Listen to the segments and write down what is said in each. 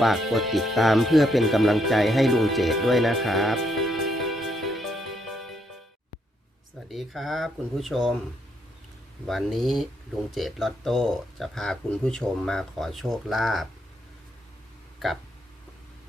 ฝากกดติดตามเพื่อเป็นกำลังใจให้ลุงเจดด้วยนะครับ สวัสดีครับคุณผู้ชม วันนี้ลุงเจดลอตโต้จะพาคุณผู้ชมมาขอโชคลาภกับ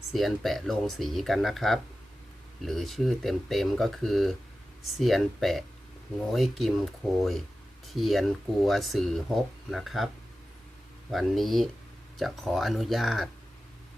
เซียนแปะลงสีกันนะครับ หรือชื่อเต็มๆก็คือเซียนแปะโง้ยกิมโคย เทียนกัวสื่อฮกนะครับ วันนี้จะขออนุญาต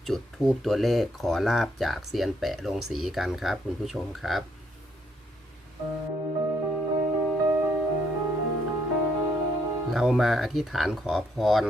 จุดทูบตัวเลขขอลาบจากเซียนแปะลงสีกันครับ คุณผู้ชมครับ เรามาอธิษฐานขอพร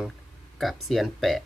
กับเซียนแปะ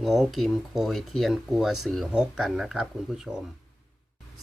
โง่กิมโคยเทียนกลัวสื่อฮกกันนะครับ คุณผู้ชม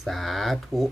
สาธุ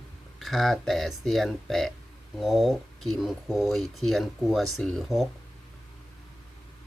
ข้าแต่เซียนแปะโง่กิมโคยเทียนกลัวสื่อฮก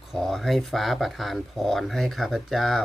ขอให้ฟ้าประทานพรให้ข้าพเจ้า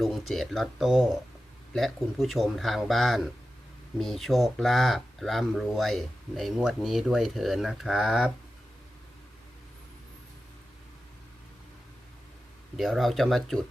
ลุงเจดลอตโต้ และคุณผู้ชมทางบ้าน มีโชคลาภร่ำรวยในงวดนี้ด้วยเถินนะครับ เดี๋ยวเราจะมาจุด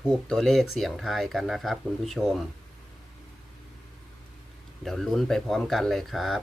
ทูบตัวเลขเสียงทายกันนะครับ คุณผู้ชม เดี๋ยวลุ้นไปพร้อมกันเลยครับ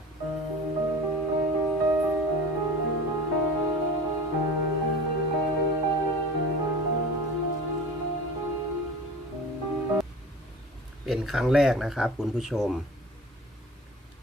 เป็นครั้งแรกนะครับคุณผู้ชม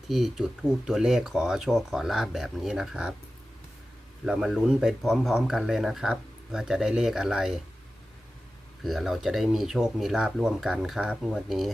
ที่จุดทูบตัวเลขขอโชคขอลาบแบบนี้นะครับ เรามาลุ้นไปพร้อมๆกันเลยนะครับ ว่าจะได้เลขอะไรเผื่อเราจะได้มีโชคมีลาบร่วมกันครับงวดนี้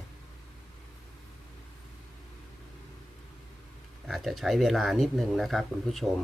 อาจจะใช้เวลานิดนึงนะครับ คุณผู้ชม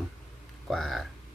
กว่า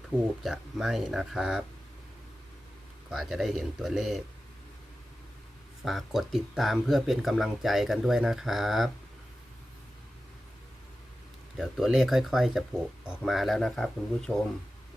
ทูบจะไหม้นะครับ กว่าจะได้เห็นตัวเลข ฝากกดติดตามเพื่อเป็นกำลังใจกันด้วยนะครับ เดี๋ยวตัวเลขค่อย ๆ จะโผล่ออกมาแล้วนะครับ คุณผู้ชม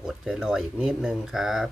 อดใจรออีกนิดนึงครับ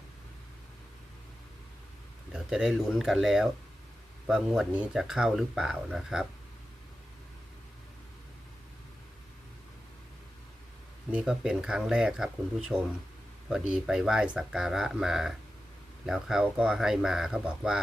เดี๋ยวจะได้ลุ้นกันแล้ว ว่างวดนี้จะเข้าหรือเปล่านะครับ นี่ก็เป็นครั้งแรกครับคุณผู้ชม พอดีไปไหว้สักการะมา แล้วเขาก็ให้มาเขาบอกว่า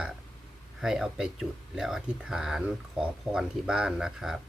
ให้เอาไปจุดแล้วอธิษฐานขอพรที่บ้านนะครับ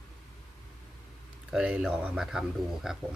ก็เลยลองเอามาทำดูครับผม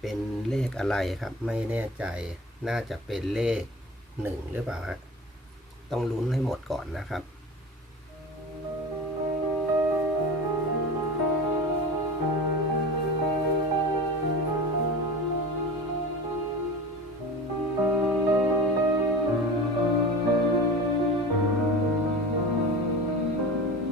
เป็นเลขอะไรครับไม่แน่ใจน่าจะเป็นเลขหนึ่งหรือเปล่าฮะต้องลุ้นให้หมดก่อนนะครับ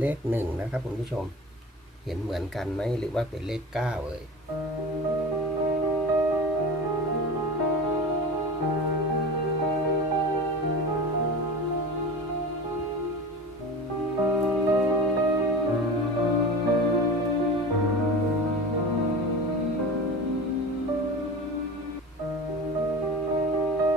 เลขหนึ่งนะครับคุณผู้ชม เห็นเหมือนกันไหมหรือว่าเป็นเลขเก้าเอ่ย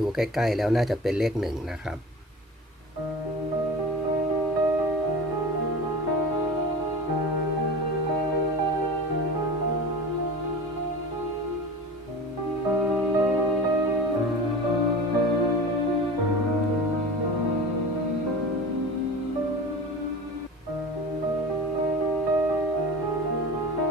ดูใกล้ ๆ แล้วน่าจะเป็นเลขหนึ่งนะครับ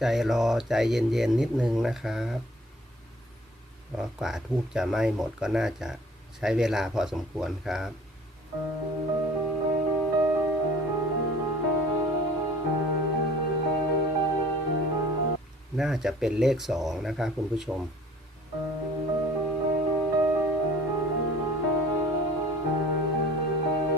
ใจรอใจเย็นๆนิดนึงนะครับเพราะกว่าทูบจะไหม้หมดก็น่าจะใช้เวลาพอสมควรครับน่าจะเป็นเลขสองนะครับคุณผู้ชม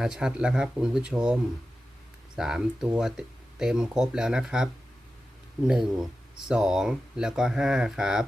าชัดแล้วครับ คุณผู้ชมสามตัวเต็มครบแล้วนะครับหนึ่งสองแล้วก็ห้าครับ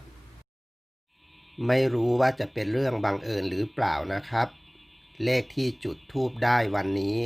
ไม่รู้ว่าจะเป็นเรื่องบังเอิญหรือเปล่านะครับ เลขที่จุดทูบได้วันนี้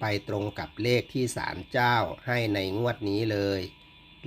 ไปตรงกับเลขที่ศาลเจ้าให้ในงวดนี้เลย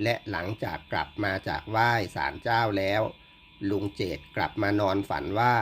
และหลังจากกลับมาจากไหว้ศาลเจ้าแล้ว ลุงเจตกลับมานอนฝันว่า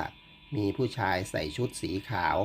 มีผู้ชายใส่ชุดสีขาว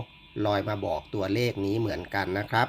ลอยมาบอกตัวเลขนี้เหมือนกันนะครับ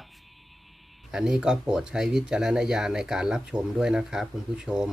อันนี้ก็โปรดใช้วิจารณญาณในการรับชมด้วยนะครับคุณผู้ชม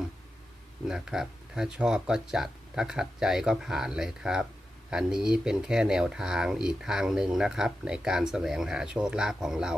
นะครับ ถ้าชอบก็จัด ถ้าขัดใจก็ผ่านเลยครับ อันนี้เป็นแค่แนวทางอีกทางหนึ่งนะครับ ในการแสวงหาโชคลาภของเรา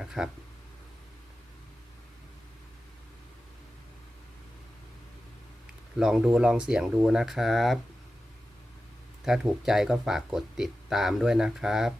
นะครับลองดูลองเสี่ยงดูนะครับ ถ้าถูกใจก็ฝากกดติดตามด้วยนะครับ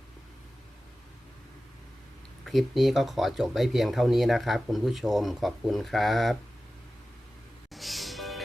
คลิปนี้ก็ขอจบไว้เพียงเท่านี้นะครับ คุณผู้ชมขอบคุณครับ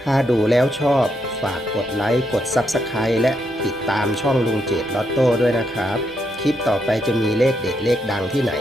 ถ้าดูแล้วชอบฝากกดไลค์กด Subscribe และติดตามช่องลุงเจดลอตโต้ด้วยนะครับ คลิปต่อไปจะมีเลขเด็ดเลขดังที่ไหน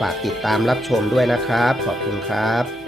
ฝากติดตามรับชมด้วยนะครับ ขอบคุณครับ